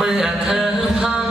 เมื่อเธอพัง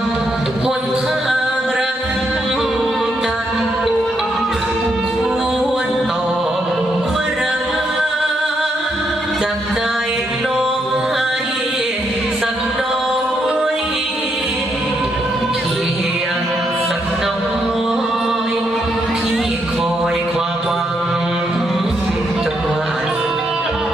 หนทาง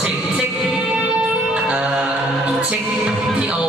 เช็คเช็คเอ่อเช็คที่เอา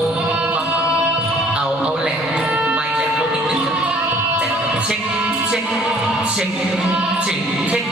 เอาเอาแหลมไม้แหลมลงนิดนึงแต่เช็คเช็คเช็คเช็คเช็ค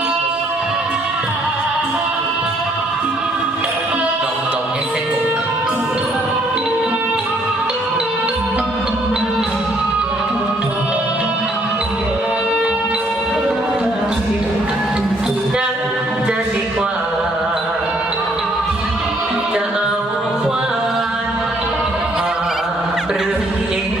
เปลือย